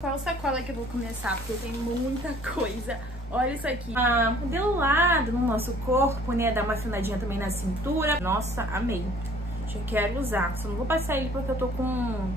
Qual sacola que eu vou começar? Porque tem muita coisa. Olha isso aqui. Ah, modelo lado no nosso corpo, né? Dá uma afinadinha também na cintura. Nossa, amei. Já quero usar. Só não vou passar ele porque eu tô com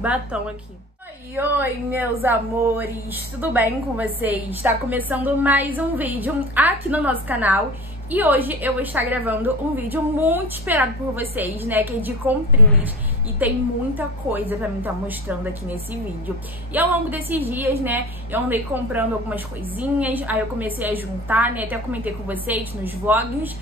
batom aqui. Oi, oi, meus amores. Tudo bem com vocês? Está começando mais um vídeo aqui no nosso canal. E hoje eu vou estar gravando um vídeo muito esperado por vocês, né? Que é de comprinhas. E tem muita coisa pra mim estar tá mostrando aqui nesse vídeo. E ao longo desses dias, né, eu andei comprando algumas coisinhas, aí eu comecei a juntar, né, até comentei com vocês nos vlogs,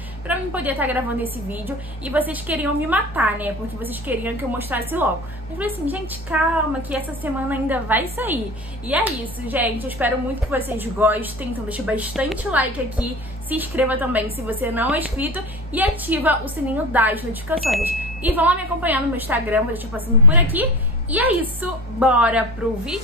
pra mim poder estar tá gravando esse vídeo. E vocês queriam me matar, né, porque vocês queriam que eu mostrasse logo. Eu falei assim, gente, calma, que essa semana ainda vai sair. E é isso, gente, eu espero muito que vocês gostem, então deixa bastante like aqui, se inscreva também se você não é inscrito e ativa o sininho das notificações. E vão lá me acompanhar no meu Instagram, vou deixar passando por aqui. E é isso, bora pro vídeo!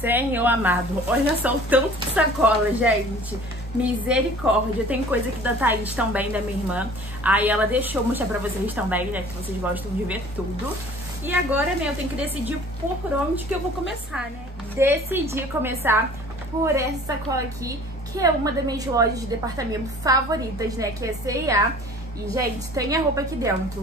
Senhor amado, olha só o tanto de sacola, gente. Misericórdia. Tem coisa aqui da Thaís também, da minha irmã. Aí ela deixou mostrar pra vocês também, né? Que vocês gostam de ver tudo. E agora, né, eu tenho que decidir por onde que eu vou começar, né? Decidi começar por essa sacola aqui, que é uma das minhas lojas de departamento favoritas, né? Que é C&A. E, gente, tem a roupa aqui dentro,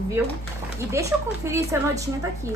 viu? E deixa eu conferir se a notinha tá aqui.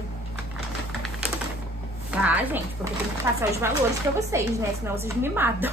Tá, gente? Porque tenho que passar os valores pra vocês, né? Senão vocês me matam.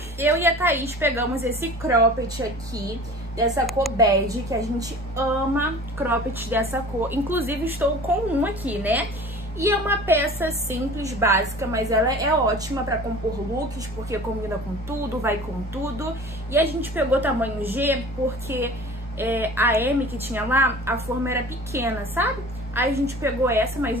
Eu e a Thaís pegamos esse cropped aqui, dessa cor bege, que a gente ama cropped dessa cor. Inclusive, estou com um aqui, né? E é uma peça simples, básica, mas ela é ótima para compor looks, porque combina com tudo, vai com tudo. E a gente pegou tamanho G porque é, a M que tinha lá, a forma era pequena, sabe? Aí a gente pegou essa, mas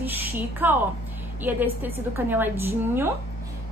estica, ó. E é desse tecido caneladinho.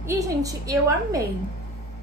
E, gente, eu amei.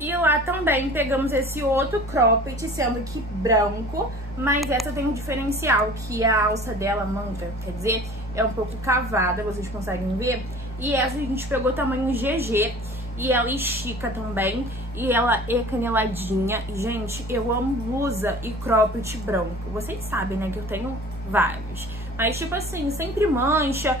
E lá também pegamos esse outro cropped, sendo que branco, mas essa tem um diferencial, que a alça dela, manga, quer dizer, é um pouco cavada, vocês conseguem ver. E essa a gente pegou tamanho GG, e ela estica também, e ela é caneladinha. Gente, eu amo blusa e cropped branco. Vocês sabem, né, que eu tenho vários. Mas, tipo assim, sempre mancha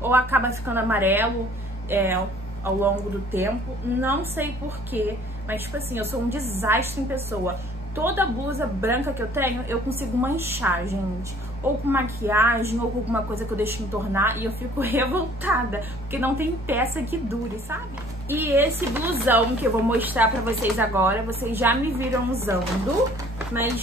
ou acaba ficando amarelo é, ao longo do tempo. Não sei porquê, mas, tipo assim, eu sou um desastre em pessoa. Toda blusa branca que eu tenho, eu consigo manchar, gente. Ou com maquiagem, ou com alguma coisa que eu deixo entornar. E eu fico revoltada, porque não tem peça que dure, sabe? E esse blusão que eu vou mostrar pra vocês agora, vocês já me viram usando, mas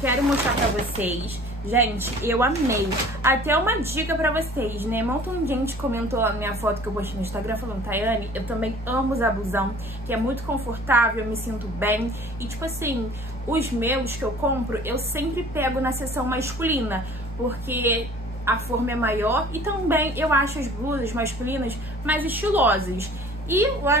quero mostrar pra vocês. Gente, eu amei. Até uma dica pra vocês, né? Um gente comentou a minha foto que eu postei no Instagram falando, Tayane, eu também amo usar blusão, que é muito confortável, eu me sinto bem. E tipo assim, os meus que eu compro, eu sempre pego na seção masculina, porque a forma é maior e também eu acho as blusas masculinas mais estilosas. E lá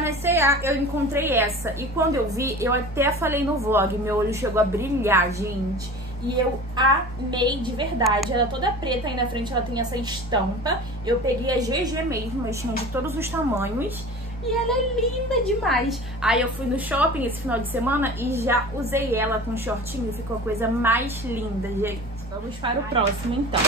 na C&A eu encontrei essa. E quando eu vi, eu até falei no vlog, meu olho chegou a brilhar, gente. E eu amei de verdade. Ela é toda preta aí na frente, ela tem essa estampa. Eu peguei a GG mesmo, mas tinha de todos os tamanhos. E ela é linda demais. Aí eu fui no shopping esse final de semana e já usei ela com shortinho. Ficou a coisa mais linda, gente. Vamos para o próximo, então.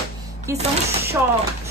Que são shorts.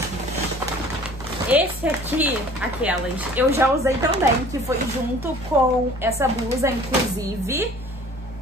Esse aqui, aquelas, eu já usei também, que foi junto com essa blusa, inclusive,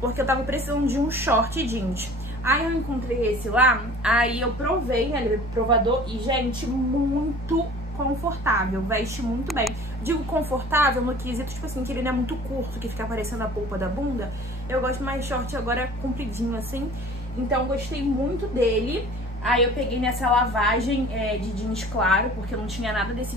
porque eu tava precisando de um short jeans. Aí eu encontrei esse lá, aí eu provei, né, ele provador, e gente, muito confortável, veste muito bem. Digo confortável no quesito, tipo assim, que ele não é muito curto, que fica aparecendo a polpa da bunda. Eu gosto mais short agora compridinho assim, então gostei muito dele. Aí eu peguei nessa lavagem é, de jeans claro, porque eu não tinha nada desse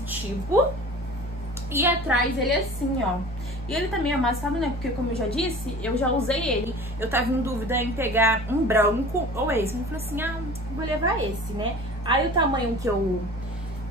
tipo. E atrás ele é assim, ó. E ele também é amassado, né? Porque como eu já disse, eu já usei ele. Eu tava em dúvida em pegar um branco ou esse. Eu falei assim, ah, vou levar esse, né? Aí o tamanho que eu,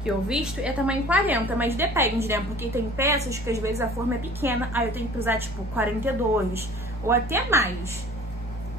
que eu visto é tamanho 40, mas depende, né? Porque tem peças que às vezes a forma é pequena, aí eu tenho que usar tipo 42 ou até mais.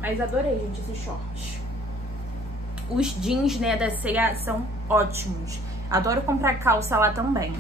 Mas adorei, gente, esses shorts. Os jeans, né, da ceia são ótimos. Adoro comprar calça lá também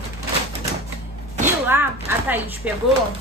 lá, a Thaís pegou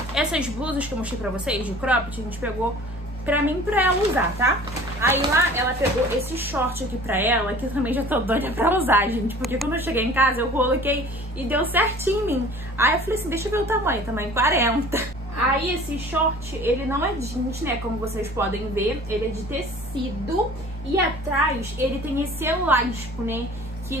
essas blusas que eu mostrei pra vocês, de cropped, a gente pegou pra mim, pra ela usar, tá? Aí lá ela pegou esse short aqui pra ela, que eu também já tô doida pra usar, gente. Porque quando eu cheguei em casa, eu coloquei e deu certinho em mim. Aí eu falei assim, deixa eu ver o tamanho, tamanho 40. Aí esse short, ele não é jeans, né? Como vocês podem ver, ele é de tecido. E atrás ele tem esse elástico, né? Que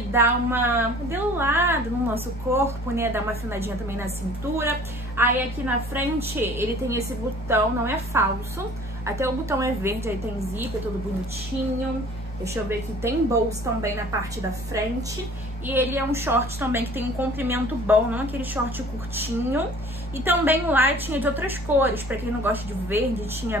dá uma modelada no nosso corpo, né? Dá uma afinadinha também na cintura. Aí aqui na frente ele tem esse botão, não é falso. Até o botão é verde, aí tem zíper, todo bonitinho. Deixa eu ver aqui, tem bolso também na parte da frente. E ele é um short também que tem um comprimento bom, não aquele short curtinho. E também lá tinha de outras cores, pra quem não gosta de verde, tinha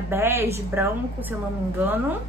bege, branco, se eu não me engano.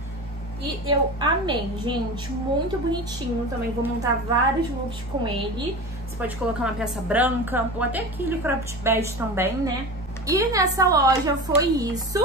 E eu amei, gente, muito bonitinho. Também vou montar vários looks com ele. Você pode colocar uma peça branca, ou até aquele cropped bege também, né? E nessa loja foi isso.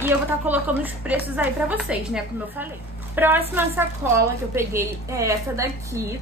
E eu vou estar tá colocando os preços aí pra vocês, né? Como eu falei. Próxima sacola que eu peguei é essa daqui.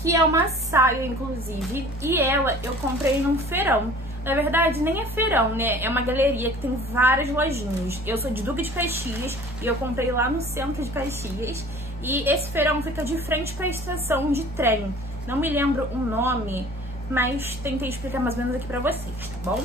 Que é uma saia, inclusive. E ela eu comprei num feirão. Na verdade, nem é feirão, né? É uma galeria que tem várias lojinhas. Eu sou de Duque de Caxias e eu comprei lá no centro de Caxias. E esse feirão fica de frente para a estação de trem. Não me lembro o nome, mas tentei explicar mais ou menos aqui pra vocês, tá bom?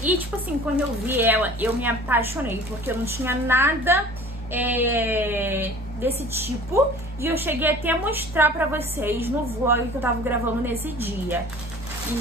E, tipo assim, quando eu vi ela, eu me apaixonei, porque eu não tinha nada é, desse tipo. E eu cheguei até a mostrar pra vocês no vlog que eu tava gravando nesse dia.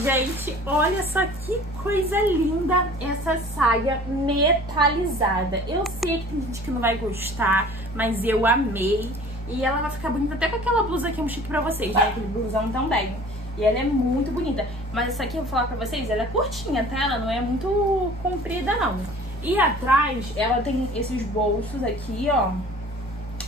Gente, olha só que coisa linda essa saia metalizada. Eu sei que tem gente que não vai gostar, mas eu amei. E ela vai ficar bonita até com aquela blusa que eu mostrei pra vocês, né? Aquele blusão também. E ela é muito bonita. Mas essa aqui, eu vou falar pra vocês, ela é curtinha, tá? Ela não é muito comprida, não. E atrás, ela tem esses bolsos aqui, ó.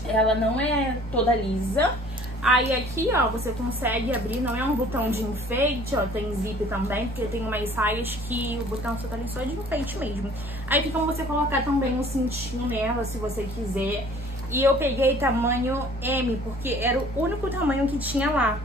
Ela não é toda lisa. Aí aqui, ó, você consegue abrir, não é um botão de enfeite, ó, tem zip também, porque tem umas saias que o botão só tá ali só de enfeite mesmo. Aí tem como você colocar também um cintinho nela, se você quiser. E eu peguei tamanho M, porque era o único tamanho que tinha lá.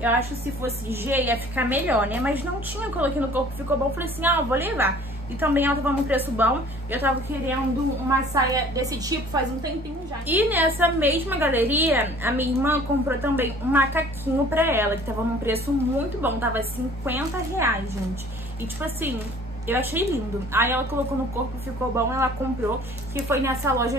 Eu acho que se fosse G ia ficar melhor, né? Mas não tinha, eu coloquei no corpo, ficou bom. Falei assim, ah, eu vou levar. E também ela tava num preço bom. Eu tava querendo uma saia desse tipo faz um tempinho já. E nessa mesma galeria, a minha irmã comprou também um macaquinho pra ela, que tava num preço muito bom. Tava 50 reais, gente. E tipo assim, eu achei lindo. Aí ela colocou no corpo, ficou bom, ela comprou. Que foi nessa loja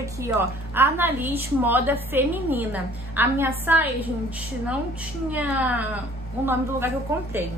aqui, ó. Analis Moda Feminina. A minha saia, gente, não tinha o nome do lugar que eu comprei.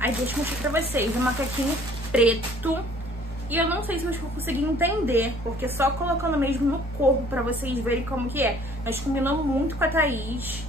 Aí deixa eu mostrar pra vocês. Um macaquinho preto. E eu não sei se vão conseguir entender, porque só colocando mesmo no corpo pra vocês verem como que é. Mas combinou muito com a Thaís.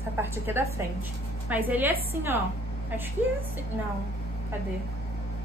Essa parte aqui é da frente. Mas ele é assim, ó. Acho que é assim. Não. Cadê?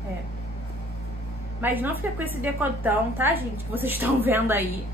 É. Mas não fica com esse decotão, tá, gente? Que vocês estão vendo aí.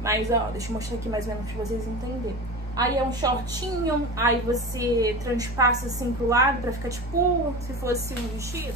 Mas, ó, deixa eu mostrar aqui mais ou menos pra vocês entenderem. Aí é um shortinho, aí você transpassa assim pro lado pra ficar tipo se fosse um vestido.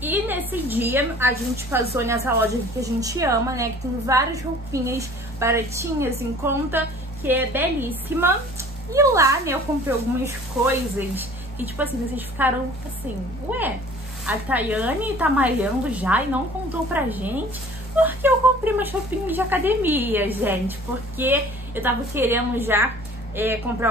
E nesse dia a gente passou nessa loja que a gente ama, né? Que tem várias roupinhas baratinhas em conta, que é belíssima. E lá, né, eu comprei algumas coisas e tipo assim, vocês ficaram assim, ué, a Tayane tá malhando já e não contou pra gente porque eu comprei umas roupinhas de academia, gente. Porque eu tava querendo já é, comprar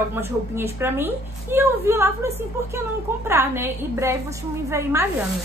algumas roupinhas pra mim e eu vi lá e falei assim, por que não comprar, né? E breve vocês me ver aí malhando.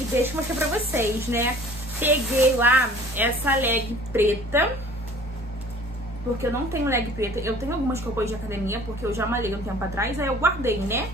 E deixa eu mostrar pra vocês, né? Peguei lá essa leg preta porque eu não tenho leg preta. Eu tenho algumas roupas de academia, porque eu já malhei um tempo atrás, aí eu guardei, né?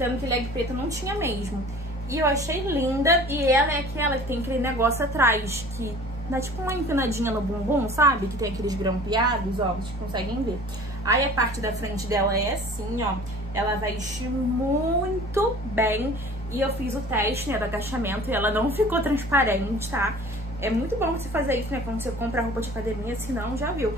sendo que leg preta não tinha mesmo. E eu achei linda, e ela é aquela que tem aquele negócio atrás, que dá tipo uma empinadinha no bumbum, sabe? Que tem aqueles grampeados, ó, vocês conseguem ver. Aí a parte da frente dela é assim, ó, ela veste muito bem. E eu fiz o teste, né, do agachamento, e ela não ficou transparente, tá? É muito bom você fazer isso, né, quando você compra roupa de academia, senão já viu.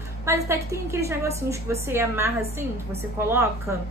Mas até que tem aqueles negocinhos que você amarra assim, que você coloca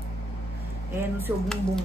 é, no seu bumbum.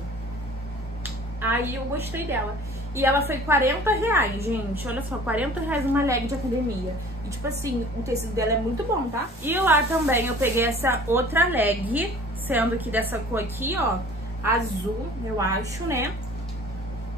Aí eu gostei dela. E ela foi 40 reais, gente. Olha só, 40 reais uma leg de academia. E tipo assim, o tecido dela é muito bom, tá? E lá também eu peguei essa outra leg, sendo que dessa cor aqui, ó, azul, eu acho, né?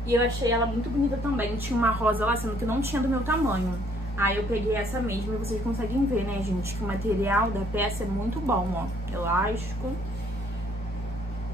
E eu achei ela muito bonita também. Tinha uma rosa lá, sendo que não tinha do meu tamanho. Aí eu peguei essa mesma e vocês conseguem ver, né, gente, que o material da peça é muito bom, ó. Elástico.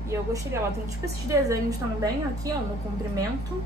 E eu gostei dela. Tem tipo esses desenhos também aqui, ó, no comprimento.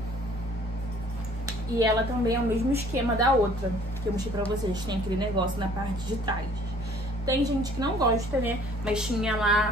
E ela também é o mesmo esquema da outra, que eu mostrei pra vocês. Tem aquele negócio na parte de trás. Tem gente que não gosta, né? Mas tinha lá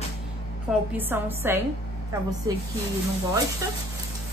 com a opção 100, pra você que não gosta.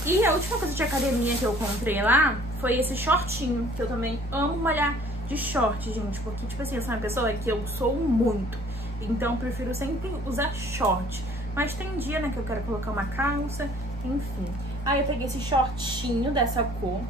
E a última coisa de academia que eu comprei lá foi esse shortinho, que eu também amo malhar de short, gente. Porque, tipo assim, eu sou uma pessoa que eu sou muito. Então, prefiro sempre usar short. Mas tem dia, né, que eu quero colocar uma calça, enfim. Aí eu peguei esse shortinho dessa cor.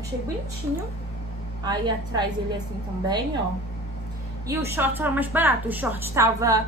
Achei bonitinho. Aí atrás ele é assim também, ó. E o short tava mais barato. O short tava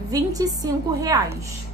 25 reais.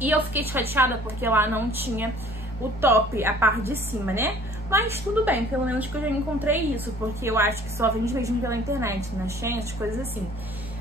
E eu fiquei chateada porque lá não tinha o top, a parte de cima, né? Mas tudo bem, pelo menos que eu já encontrei isso, porque eu acho que só vende mesmo pela internet, nas chances, coisas assim.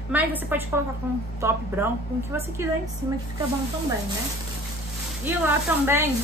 Mas você pode colocar com um top branco, com o que você quiser em cima, que fica bom também, né? E lá também,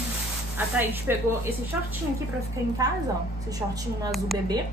a Thaís pegou esse shortinho aqui pra ficar em casa, ó. Esse shortinho azul bebê.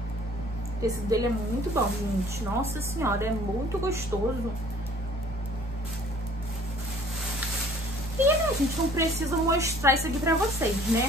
O tecido dele é muito bom, gente. Nossa senhora, é muito gostoso. E, né, gente, não preciso mostrar isso aqui pra vocês, né?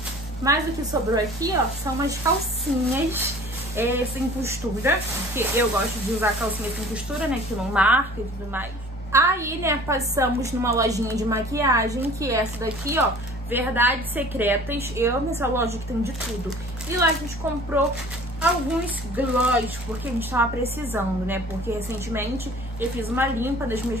Mas o que sobrou aqui, ó, são umas calcinhas é, sem costura. Porque eu gosto de usar calcinha sem costura, né? Que não marca e tudo mais. Aí, né, passamos numa lojinha de maquiagem, que é essa daqui, ó. Verdades Secretas. Eu amo essa loja que tem de tudo. E lá a gente comprou alguns gloss, porque a gente tava precisando, né? Porque recentemente eu fiz uma limpa das minhas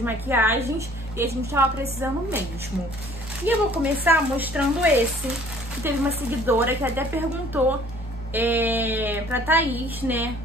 maquiagens e a gente tava precisando mesmo. E eu vou começar mostrando esse, que teve uma seguidora que até perguntou é, pra Thaís, né?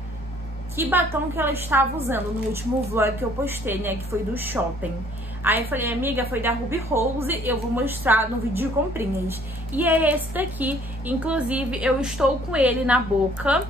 Que batom que ela estava usando no último vlog que eu postei, né? Que foi do shopping. Aí eu falei, amiga, foi da Ruby Rose, eu vou mostrar no vídeo de comprinhas. E é esse daqui, inclusive eu estou com ele na boca.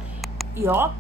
E ó,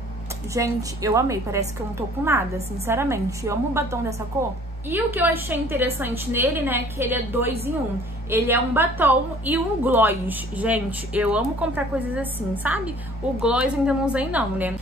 gente, eu amei, parece que eu não tô com nada, sinceramente. Eu amo o batom dessa cor. E o que eu achei interessante nele, né, é que ele é dois em um. Ele é um batom e um gloss. Gente, eu amo comprar coisas assim, sabe? O gloss ainda não usei não, né?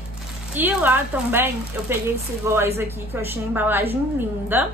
E lá também eu peguei esse gloss aqui que eu achei a embalagem linda.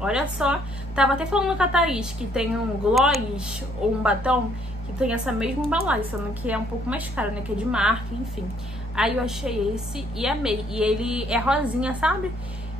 Olha só. Tava até falando com a Thaís que tem um gloss ou um batom que tem essa mesma embalagem, sendo que é um pouco mais caro, né? Que é de marca, enfim. Aí eu achei esse e amei. E ele é rosinha, sabe?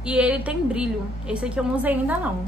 E ele tem brilho. Esse aqui eu não usei ainda não.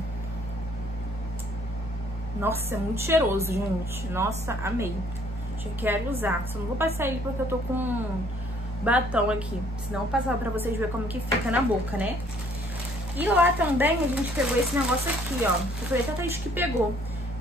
Nossa, é muito cheiroso, gente. Nossa, amei. Já quero usar. Só não vou passar ele porque eu tô com batom aqui. Senão eu vou passar pra vocês verem como que fica na boca, né? E lá também a gente pegou esse negócio aqui, ó. Eu falei até a Thaís que pegou.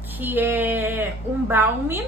Que é um balme,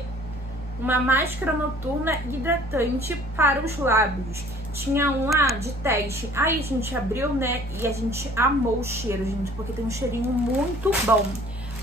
uma máscara noturna hidratante para os lábios tinha um lá de teste. Aí a gente abriu, né? E a gente amou o cheiro, gente, porque tem um cheirinho muito bom.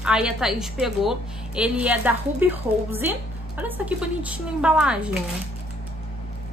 Aí a Thaís pegou. Ele é da Ruby Rose. Olha essa que bonitinha a embalagem.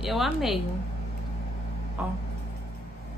Eu amei. Ó.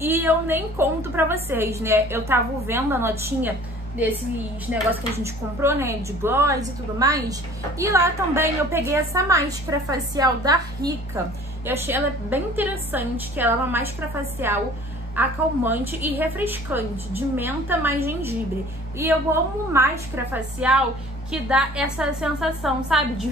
E eu nem conto pra vocês, né? Eu tava vendo a notinha desses negócios que a gente comprou, né? De gloss e tudo mais. E lá também eu peguei essa máscara facial da Rica. Eu achei ela bem interessante, que ela é uma máscara facial acalmante e refrescante, de menta mais gengibre. E eu amo máscara facial que dá essa sensação, sabe, de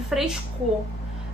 frescor.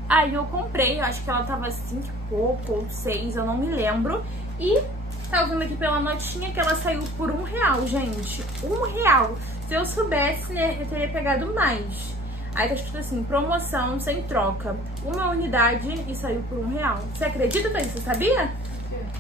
Aí eu comprei, acho que ela tava 5 pouco ou 6, eu não me lembro. E tá vendo aqui pela notinha que ela saiu por um real, gente. Um real. Se eu soubesse, né, eu teria pegado mais. Aí tá escrito assim, promoção sem troca. Uma unidade e saiu por um real. Você acredita, Thaís? Você sabia?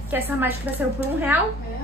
Que essa máscara saiu por um real? É.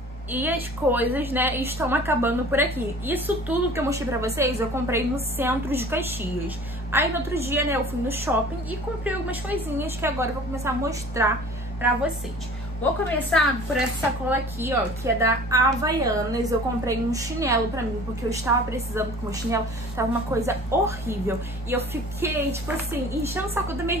E as coisas, né, estão acabando por aqui. Isso tudo que eu mostrei pra vocês, eu comprei no centro de Caxias. Aí no outro dia, né, eu fui no shopping e comprei algumas coisinhas que agora eu vou começar a mostrar pra vocês. Vou começar por essa sacola aqui, ó, que é da Havaianas. Eu comprei um chinelo pra mim, porque eu estava precisando, porque o chinelo tava uma coisa horrível. E eu fiquei, tipo assim, enchendo o saco da minha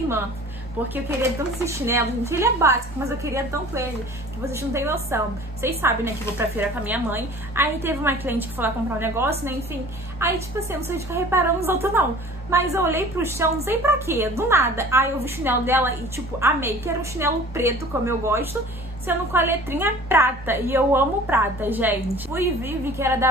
irmã Porque eu queria tanto esse chinelo, gente. Ele é básico, mas eu queria tanto ele que vocês não têm noção. Vocês sabem, né, que eu vou pra feira com a minha mãe. Aí teve uma cliente que foi lá comprar um negócio, né, enfim. Aí, tipo assim, não sei de ficar reparando os outros, não. Mas eu olhei pro chão, não sei pra quê, do nada. Aí eu vi o chinelo dela e, tipo, amei. Que era um chinelo preto, como eu gosto sendo com a letrinha prata. E eu amo prata, gente. Fui vi que era da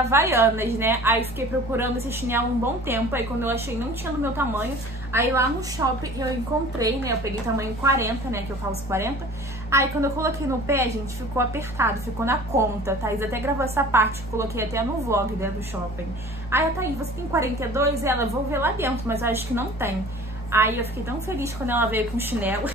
Havaianas, né? Aí fiquei procurando esse chinelo um bom tempo. Aí quando eu achei não tinha no meu tamanho. Aí lá no shopping eu encontrei, né? Eu peguei tamanho 40, né? Que eu calço 40. Aí quando eu coloquei no pé, gente, ficou apertado, ficou na conta. Thaís até gravou essa parte, coloquei até no vlog, né, do shopping. Aí a Thaís, você tem 42? Ela, vou ver lá dentro, mas eu acho que não tem. Aí eu fiquei tão feliz quando ela veio com o chinelo.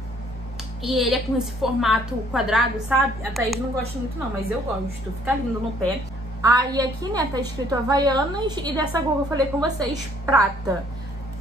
E ele é com esse formato quadrado, sabe? A Thaís não gosta muito não, mas eu gosto. Fica lindo no pé. Aí aqui, né, tá escrito Havaianas e dessa que eu falei com vocês, prata.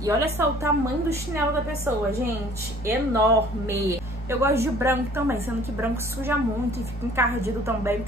E olha só o tamanho do chinelo da pessoa, gente. Enorme. Eu gosto de branco também, sendo que branco suja muito e fica encardido também,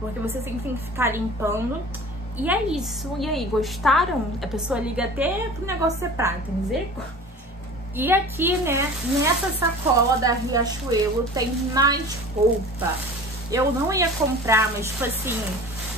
porque, você sempre tem que ficar limpando. E é isso. E aí, gostaram? A pessoa liga até pro negócio ser prata, misericórdia. E aqui, né, nessa sacola da Riachuelo tem mais roupa. Eu não ia comprar, mas tipo assim,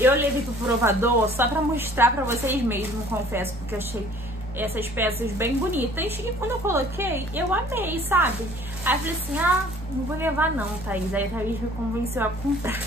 eu levei pro provador só pra mostrar pra vocês mesmo, confesso, porque eu achei essas peças bem bonitas. E quando eu coloquei, eu amei, sabe? Aí eu falei assim, ah, não vou levar não, Thaís. Aí a Thaís me convenceu a comprar.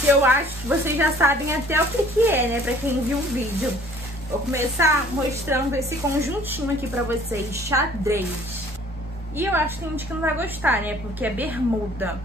que eu acho que vocês já sabem até o que que é, né, pra quem viu o vídeo. Vou começar mostrando esse conjuntinho aqui pra vocês, xadrez. E eu acho que tem gente que não vai gostar, né? Porque é bermuda.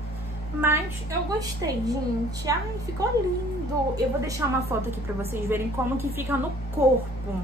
Mas eu gostei, gente. Ai, ficou lindo. Eu vou deixar uma foto aqui pra vocês verem como que fica no corpo.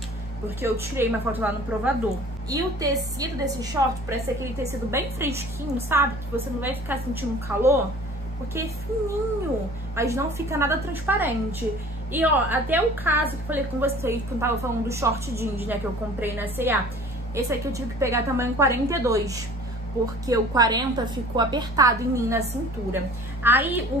Porque eu tirei uma foto lá no provador. E o tecido desse short parece aquele tecido bem fresquinho, sabe? Que você não vai ficar sentindo calor. Porque é fininho, mas não fica nada transparente. E ó, até o caso que eu falei com vocês, que eu tava falando do short jeans, né, que eu comprei na C&A. Esse aqui eu tive que pegar tamanho 42, porque o 40 ficou apertado em mim na cintura. Aí o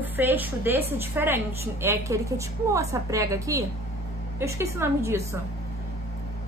fecho desse é diferente, é aquele que é tipo essa prega aqui. Eu esqueci o nome disso.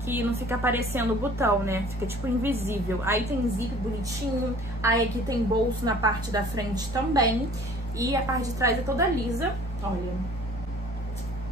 Que não fica aparecendo o botão, né? Fica tipo invisível. Aí tem zip bonitinho. Aí aqui tem bolso na parte da frente também. E a parte de trás é toda lisa. Olha,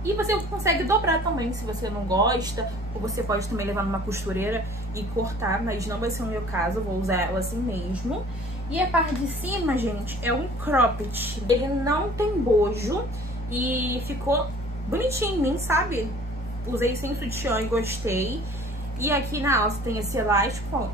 e você consegue dobrar também, se você não gosta. Ou você pode também levar numa costureira e cortar, mas não vai ser o meu caso, vou usar ela assim mesmo. E a parte de cima, gente, é um cropped. Ele não tem bojo e ficou bonitinho em mim, sabe? Usei sem sutiã e gostei. E aqui na alça tem esse elástico, ó.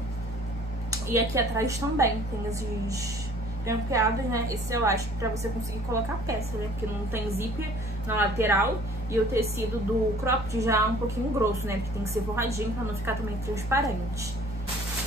E aqui atrás também tem esses grampeados, né? Esse elástico pra você conseguir colocar a peça, né? Porque não tem zíper na lateral e o tecido do cropped já é um pouquinho grosso, né? Porque tem que ser forradinho pra não ficar também transparente.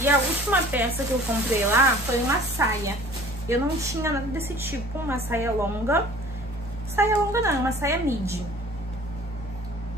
E a última peça que eu comprei lá foi uma saia. Eu não tinha nada desse tipo, uma saia longa. Saia longa não, uma saia midi.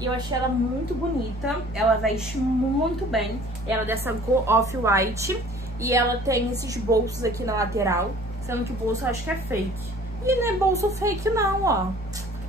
E eu achei ela muito bonita, ela veste muito bem. Ela é dessa cor off-white. E ela tem esses bolsos aqui na lateral, sendo que o bolso eu acho que é fake. E não é bolso fake não, ó.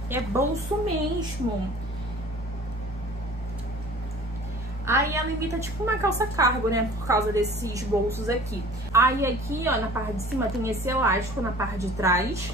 É bolso mesmo. Aí ela imita tipo uma calça cargo, né? Por causa desses bolsos aqui. Aí aqui, ó, na parte de cima tem esse elástico na parte de trás.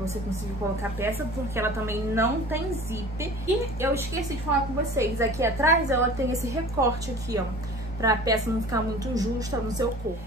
Pra você conseguir colocar a peça, porque ela também não tem zíper. E eu esqueci de falar com vocês, aqui atrás ela tem esse recorte aqui, ó. Pra peça não ficar muito justa no seu corpo.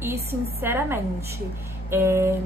E, sinceramente, é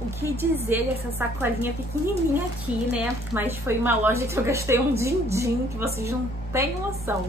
o que dizer dessa sacolinha pequenininha aqui, né? Mas foi uma loja que eu gastei um din-din, que vocês não têm noção.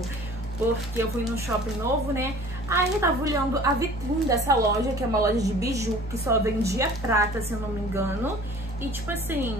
Porque eu fui num shopping novo, né? Aí eu tava olhando a vitrine dessa loja, que é uma loja de biju, que só vendia prata, se eu não me engano. E tipo assim,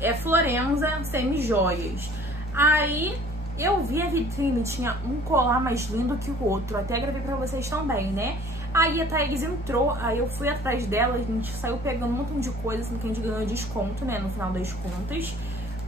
é Florenza semi-joias. Aí eu vi a vitrine, tinha um colar mais lindo que o outro. Até gravei pra vocês também, né? Aí a Thaís entrou, aí eu fui atrás dela, a gente saiu pegando um montão de coisas, assim, que a gente ganhou desconto, né, no final das contas.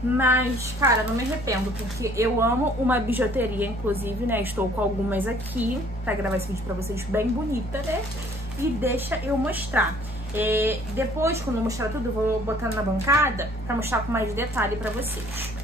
Mas, cara, não me arrependo, porque eu amo uma bijuteria, inclusive, né, estou com algumas aqui pra gravar esse vídeo pra vocês bem bonita, né, e deixa eu mostrar. É, depois, quando eu mostrar tudo, eu vou botar na bancada pra mostrar com mais detalhe pra vocês.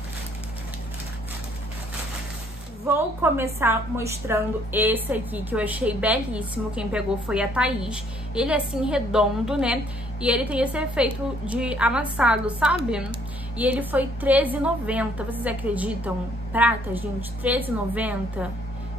Vou começar mostrando esse aqui, que eu achei belíssimo. Quem pegou foi a Thaís. Ele é assim, redondo, né? E ele tem esse efeito de amassado, sabe? E ele foi R$13,90. Vocês acreditam? Prata, gente, R$13,90.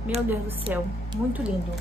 Meu Deus do céu, muito lindo.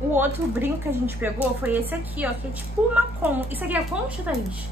O outro brinco que a gente pegou foi esse aqui, ó, que é tipo uma concha. Isso aqui é concha, Thaís?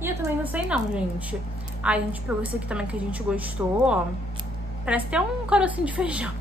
E eu também não sei não, gente. Aí a gente pegou esse aqui também que a gente gostou, ó. Parece até um carocinho de feijão.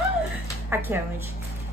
Aquelas.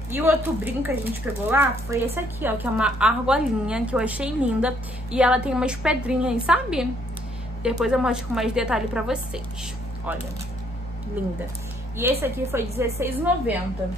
E o outro brinco que a gente pegou lá foi esse aqui, ó, que é uma argolinha, que eu achei linda. E ela tem umas pedrinhas, sabe? Depois eu mostro com mais detalhe pra vocês. Olha, linda. E esse aqui foi R$16,90.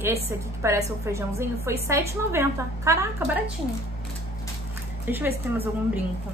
Esse aqui, que parece um feijãozinho, foi R$7,90. Caraca, baratinho. Deixa eu ver se tem mais algum brinco.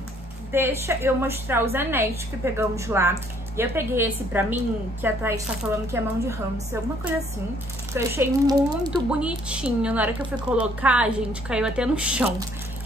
Deixa eu mostrar os anéis que pegamos lá. E eu peguei esse pra mim, que atrás tá falando que é mão de hamster, alguma coisa assim. Que eu achei muito bonitinho. Na hora que eu fui colocar, gente, caiu até no chão.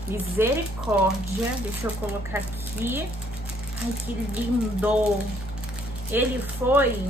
Misericórdia. Deixa eu colocar aqui. Ai, que lindo. Ele foi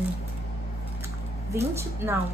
20, não.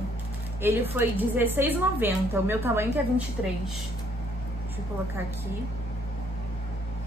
Ele foi R$16,90. O meu tamanho que é 23. Deixa eu colocar aqui.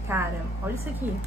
Cara, olha isso aqui.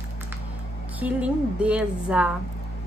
Que lindeza.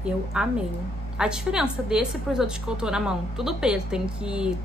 Eu amei. A diferença desse pros outros que eu tô na mão, tudo preto, tem que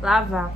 lavar.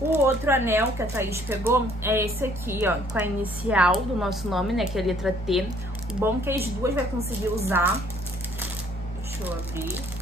O outro anel que a Thaís pegou é esse aqui, ó, com a inicial do nosso nome, né, que é a letra T. O bom é que as duas vai conseguir usar. Deixa eu abrir.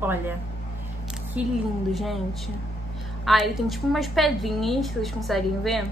Olha, que lindo, gente. Ele tem tipo umas pedrinhas, vocês conseguem ver?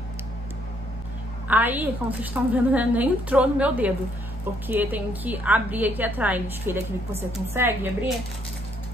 Aí, como vocês estão vendo, né, nem entrou no meu dedo. Porque tem que abrir aqui atrás, que ele é aquele que você consegue abrir.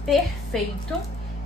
Perfeito.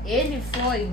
Ele foi...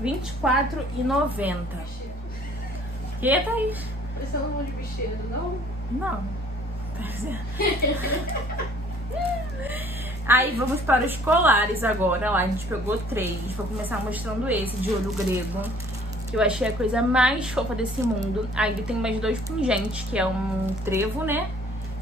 Vinte e quatro e noventa. Que, Thaís? Você não mão de bexiga, não? Não. Aí vamos para os colares agora. Lá a gente pegou três. Vou começar mostrando esse de olho grego. Que eu achei a coisa mais fofa desse mundo. Aí tem mais dois pingentes, que é um trevo, né?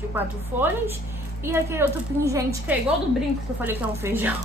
De quatro folhas. E aquele outro pingente que é igual do brinco que eu falei que é um feijão.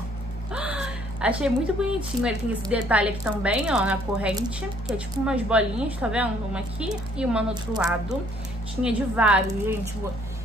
Achei muito bonitinho. Ele tem esse detalhe aqui também, ó, na corrente. Que é tipo umas bolinhas, tá vendo? Uma aqui e uma no outro lado. Tinha de vários, gente.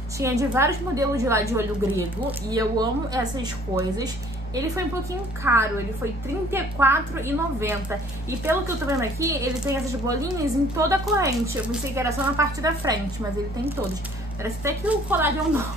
Tinha de vários modelos de lá de olho grego e eu amo essas coisas. Ele foi um pouquinho caro, ele foi R$34,90. E pelo que eu tô vendo aqui, ele tem essas bolinhas em toda a corrente. Eu pensei que era só na parte da frente, mas ele tem todas. Parece até que o colar é um nó.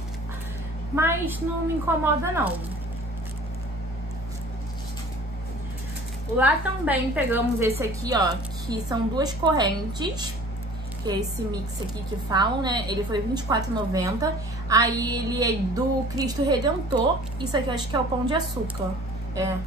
Mas não me incomoda, não. Lá também pegamos esse aqui, ó, que são duas correntes que é esse mix aqui que falam, né? Ele foi R$24,90. Aí ele é do Cristo Redentor. Isso aqui acho que é o pão de açúcar. É.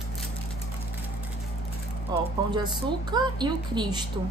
Ó, o pão de açúcar e o Cristo.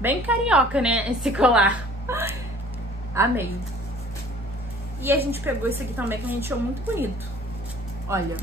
Bem carioca, né? Esse colar. Amei. E a gente pegou esse aqui também, que a gente achou muito bonito. Olha,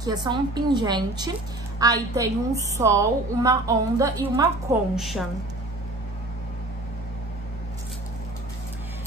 que é só um pingente. Aí tem um sol, uma onda e uma concha.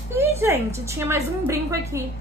E, gente, tinha mais um brinco aqui.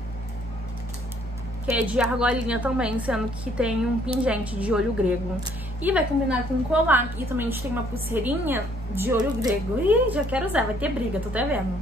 Que é de argolinha também, sendo que tem um pingente de olho grego. E vai combinar com colar. E também a gente tem uma pulseirinha de olho grego. Ih, já quero usar, vai ter briga, tô até vendo.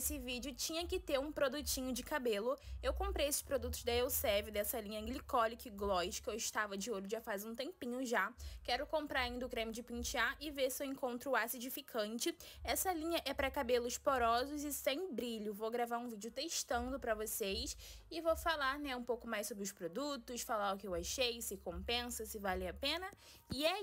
Nesse vídeo tinha que ter um produtinho de cabelo. Eu comprei esses produtos da Elseve, dessa linha Glycolic Gloss, que eu estava de olho já faz um tempinho já. Quero comprar ainda o creme de pentear e ver se eu encontro o acidificante. Essa linha é para cabelos porosos e sem brilho. Vou gravar um vídeo testando para vocês e vou falar, né, um pouco mais sobre os produtos, falar o que eu achei, se compensa, se vale a pena. E é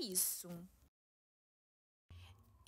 isso.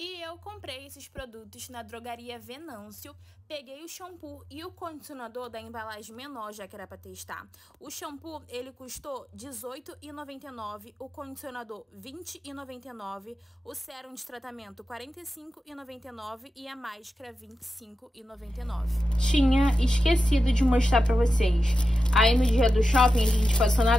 E eu comprei esses produtos na drogaria Venâncio, peguei o shampoo e o condicionador da embalagem menor, já que era para testar. O shampoo, ele custou R$18,99, o condicionador R$20,99, o sérum de tratamento R$45,99 e a máscara R$25,99. Tinha esquecido de mostrar para vocês. Aí no dia do shopping a gente passou na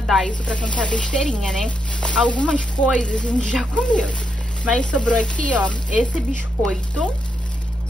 Daiso para comprar besteirinha, né? Algumas coisas a gente já comeu. Mas sobrou aqui, ó, esse biscoito,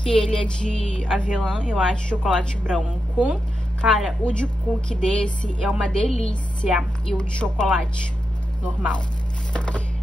que ele é de avelã, eu acho, chocolate branco. Cara, o de cookie desse é uma delícia. E o de chocolate normal.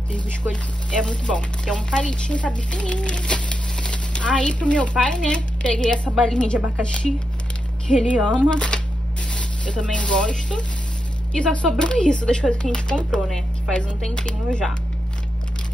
Esse biscoito é muito bom. É um palitinho, sabe, fininho. Aí, pro meu pai, né, peguei essa balinha de abacaxi, que ele ama. Eu também gosto. E só sobrou isso das coisas que a gente comprou, né, que faz um tempinho já.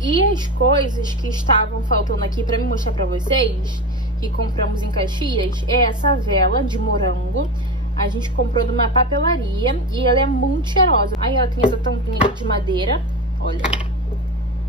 E as coisas que estavam faltando aqui pra me mostrar pra vocês, que compramos em Caxias, é essa vela de morango. A gente comprou numa papelaria e ela é muito cheirosa. Aí ela tem essa tampinha de madeira, olha.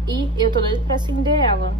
E eu tô doida pra acender ela.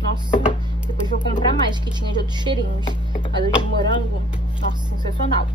Nossa, depois vou comprar mais, que tinha de outros cheirinhos. Mas a de morango, nossa, sensacional.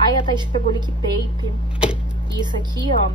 Aí a Thaís pegou lick paper. E isso aqui, ó,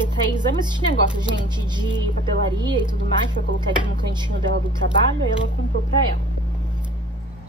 porque Thaís ama esses negócios, gente, de papelaria e tudo mais, pra colocar aqui no cantinho dela do trabalho, aí ela comprou pra ela.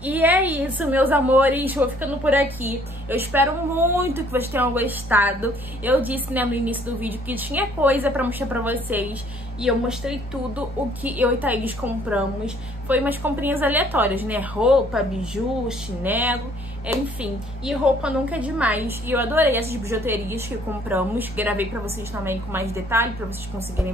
E é isso, meus amores, vou ficando por aqui. Eu espero muito que vocês tenham gostado. Eu disse, né, no início do vídeo que tinha coisa pra mostrar pra vocês. E eu mostrei tudo o que eu e Thaís compramos. Foi umas comprinhas aleatórias, né? Roupa, biju, chinelo, enfim. E roupa nunca é demais. E eu adorei essas bijuterias que compramos. Gravei pra vocês também com mais detalhe, pra vocês conseguirem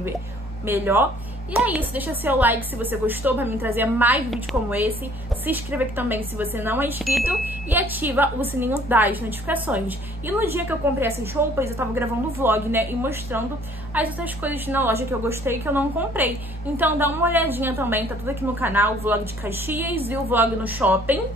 ver melhor. E é isso, deixa seu like se você gostou pra me trazer mais vídeos como esse. Se inscreva aqui também se você não é inscrito e ativa o sininho das notificações. E no dia que eu comprei essas roupas, eu tava gravando vlog, né, e mostrando as outras coisas na loja que eu gostei que eu não comprei. Então dá uma olhadinha também, tá tudo aqui no canal, o vlog de Caxias e o vlog no shopping.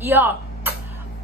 E ó,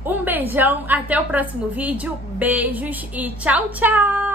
um beijão, até o próximo vídeo, beijos e tchau, tchau!